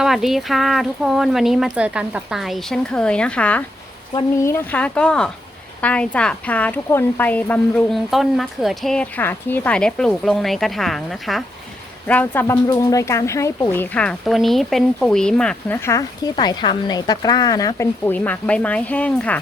สวัสดีค่ะทุกคนวันนี้มาเจอกันกับตายเช่นเคยนะคะ วันนี้นะคะก็ตายจะพาทุกคนไปบำรุงต้นมะเขือเทศค่ะ ที่ตายได้ปลูกลงในกระถางนะคะ เราจะบำรุงโดยการให้ปุ๋ยค่ะ ตัวนี้เป็นปุ๋ยหมักนะคะ ที่ตายทำในตะกร้านะ เป็นปุ๋ยหมักใบไม้แห้งค่ะ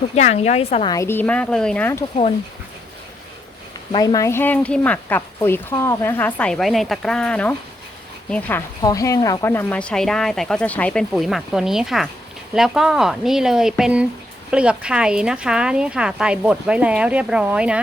ทุกอย่างย่อยสลายดีมากเลยนะ ทุกคน ใบไม้แห้งที่หมักกับปุ๋ยคอกนะคะ ใส่ไว้ในตะกร้าเนาะ นี่ค่ะ พอแห้งเราก็นำมาใช้ได้ แต่ก็จะใช้เป็นปุ๋ยหมักตัวนี้ค่ะ แล้วก็นี่เลยเป็นเปลือกไข่นะคะนี่ค่ะไต่บดไว้แล้วเรียบร้อยนะ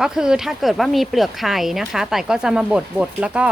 ก็คือถ้าเกิดว่ามีเปลือกไข่นะคะไต่ก็จะมาบดบดแล้วก็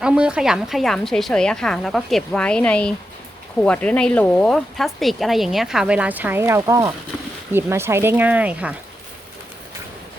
เอามือขยำขยำเฉยๆอะค่ะ แล้วก็เก็บไว้ในขวดหรือในโหลพลาสติกอะไรอย่างเงี้ยค่ะ เวลาใช้เราก็หยิบมาใช้ได้ง่ายค่ะ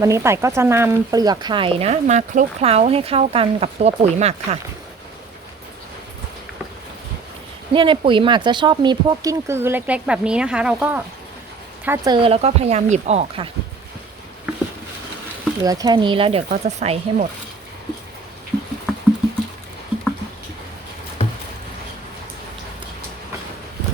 วันนี้ไต่ก็จะนำเปลือกไข่นะ มาคลุกเคล้าให้เข้ากันกับตัวปุ๋ยหมักค่ะ เนี่ยในปุ๋ยหมักจะชอบมีพวกกิ้งกือเล็ก ๆ แบบนี้นะคะ เราก็ถ้าเจอแล้วก็พยายามหยิบออกค่ะ เหลือแค่นี้แล้วเดี๋ยวก็จะใส่ให้หมด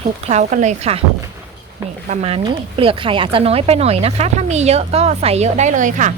คลุกเคล้ากันเลยค่ะนี่ประมาณนี้เปลือกไข่อาจจะน้อยไปหน่อยนะคะ ถ้ามีเยอะก็ใส่เยอะได้เลยค่ะ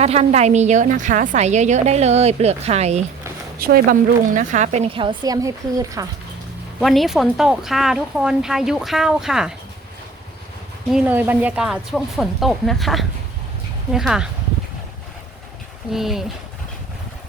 ถ้าท่านใดมีเยอะนะคะ ใส่เยอะๆได้เลย เปลือกไข่ช่วยบำรุงนะคะ เป็นแคลเซียมให้พืชค่ะ วันนี้ฝนตกค่ะทุกคนพายุเข้าค่ะ นี่เลยบรรยากาศช่วงฝนตกนะคะนี่ค่ะ นี่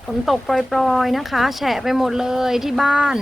ฝนตกโปรยๆนะคะ แฉะไปหมดเลยที่บ้าน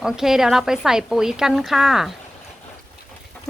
โอเค เดี๋ยวเราไปใส่ปุ๋ยกันค่ะ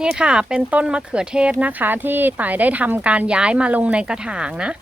นี่ค่ะ เป็นต้นมะเขือเทศนะคะ ที่ต่ายได้ทำการย้ายมาลงในกระถางนะ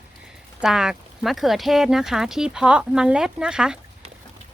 จากมะเขือเทศนะคะ ที่เพาะมเมล็ดนะคะ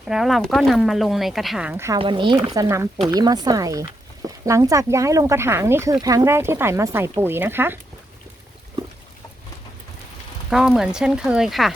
แล้วเราก็นำมาลงในกระถางค่ะ วันนี้จะนำปุ๋ยมาใส่ หลังจากย้ายลงกระถางนี่คือครั้งแรกที่ต่ายมาใส่ปุ๋ยนะคะ ก็เหมือนเช่นเคยค่ะ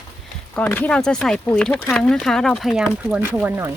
ก่อนที่เราจะใส่ปุ๋ยทุกครั้งนะคะ เราพยายามพรวนพรวนหน่อย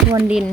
พรวนดิน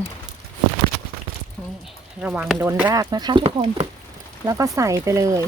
ระวังโดนรากนะคะทุกคน แล้วก็ใส่ไปเลย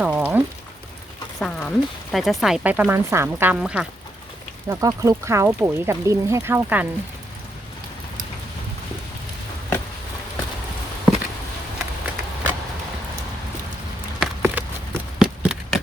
สองสามแต่จะใส่ไปประมาณสามกรัมค่ะ แล้วก็คลุกเคล้าปุ๋ยกับดินให้เข้ากัน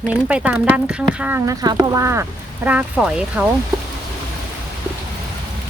เน้นไปตามด้านข้างๆนะคะ เพราะว่ารากฝอยเขา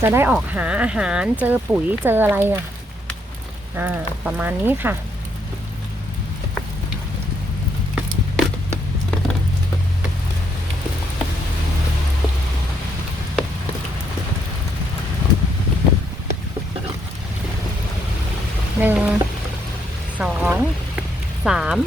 จะได้ออกหาอาหารเจอปุ๋ยเจออะไรอะ อ่าประมาณนี้ค่ะ หนึ่ง สอง สาม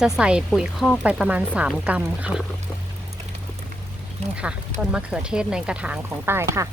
จะใส่ปุ๋ยคอกไปประมาณสามกรัมค่ะ นี่ค่ะ ต้นมะเขือเทศในกระถางของตายค่ะ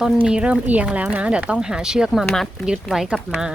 ต้นนี้เริ่มเอียงแล้วนะ เดี๋ยวต้องหาเชือกมามัดยึดไว้กับไม้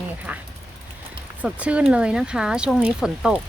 นี่ค่ะ สดชื่นเลยนะคะ ช่วงนี้ฝนตก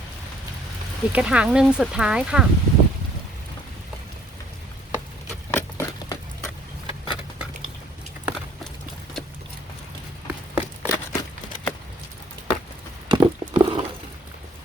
อีกกระถางหนึ่งสุดท้ายค่ะ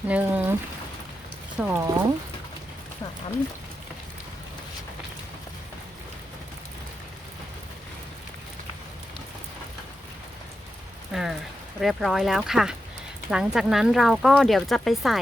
หนึ่ง สอง สาม อ่าเรียบร้อยแล้วค่ะ หลังจากนั้นเราก็เดี๋ยวจะไปใส่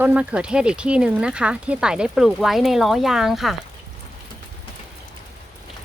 ต้นมะเขือเทศอีกที่หนึ่งนะคะ ที่ไต่ได้ปลูกไว้ในล้อยางค่ะ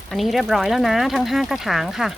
อันนี้เรียบร้อยแล้วนะทั้งห้ากระถางค่ะ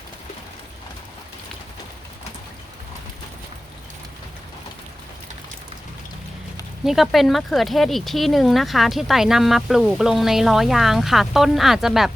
นี่ก็เป็นมะเขือเทศอีกที่หนึ่งนะคะ ที่ไต่นำมาปลูกลงในล้อยางค่ะ ต้นอาจจะแบบ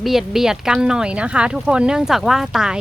เบียดเบียดกันหน่อยนะคะ ทุกคนเนื่องจากว่าไต่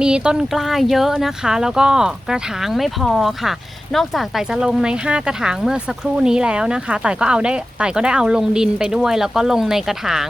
มีต้นกล้าเยอะนะคะ แล้วก็กระถางไม่พอค่ะ นอกจากไต่จะลงใน 5 กระถางเมื่อสักครู่นี้แล้วนะคะไต่ก็เอาได้ไต่ก็ได้เอาลงดินไปด้วย แล้วก็ลงในกระถาง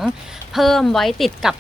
เพิ่มไว้ติดกับ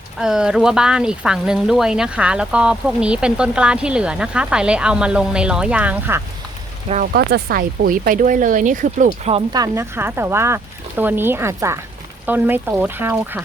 รั้วบ้านอีกฝั่งหนึ่งด้วยนะคะ แล้วก็พวกนี้เป็นต้นกล้าที่เหลือนะคะไต่เลยเอามาลงในล้อยางค่ะเราก็จะใส่ปุ๋ยไปด้วยเลยนี่คือปลูกพร้อมกันนะคะ แต่ว่าตัวนี้อาจจะต้นไม่โตเท่าค่ะ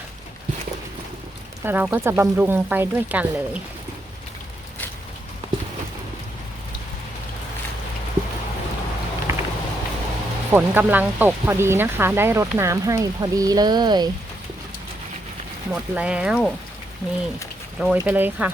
แต่เราก็จะบำรุงไปด้วยกันเลย ฝนกำลังตกพอดีนะคะ ได้รดน้ำให้พอดีเลย หมดแล้ว นี่โรยไปเลยค่ะ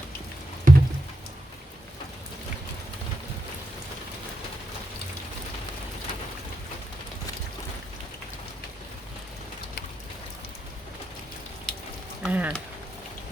อ่า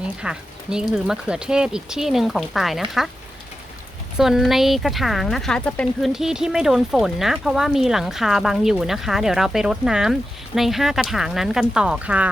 นี่ค่ะ นี่ก็คือมะเขือเทศอีกที่หนึ่งของตายนะคะ ส่วนในกระถางนะคะจะเป็นพื้นที่ที่ไม่โดนฝนนะ เพราะว่ามีหลังคาบังอยู่นะคะ เดี๋ยวเราไปรดน้ำใน 5 กระถางนั้นกันต่อค่ะ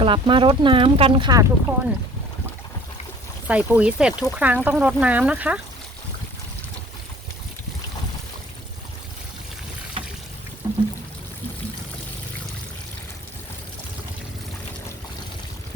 กลับมารดน้ำกันค่ะทุกคน ใส่ปุ๋ยเสร็จทุกครั้งต้องรดน้ำนะคะ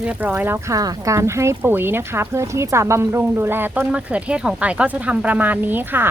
เรียบร้อยแล้วค่ะ การให้ปุ๋ยนะคะ เพื่อที่จะบำรุงดูแลต้นมะเขือเทศของต่ายก็จะทำประมาณนี้ค่ะ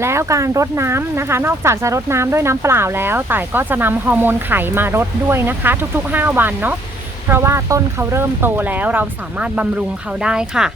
แล้วการรดน้ำนะคะ นอกจากจะรดน้ำด้วยน้ำเปล่าแล้วต่ายก็จะนำฮอร์โมนไข่มารดด้วยนะคะ ทุก ๆ 5 วันเนาะเพราะว่าต้นเขาเริ่มโตแล้วเราสามารถบำรุงเขาได้ค่ะ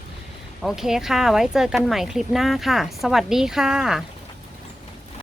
โอเคค่ะ ไว้เจอกันใหม่คลิปหน้าค่ะ สวัสดีค่ะ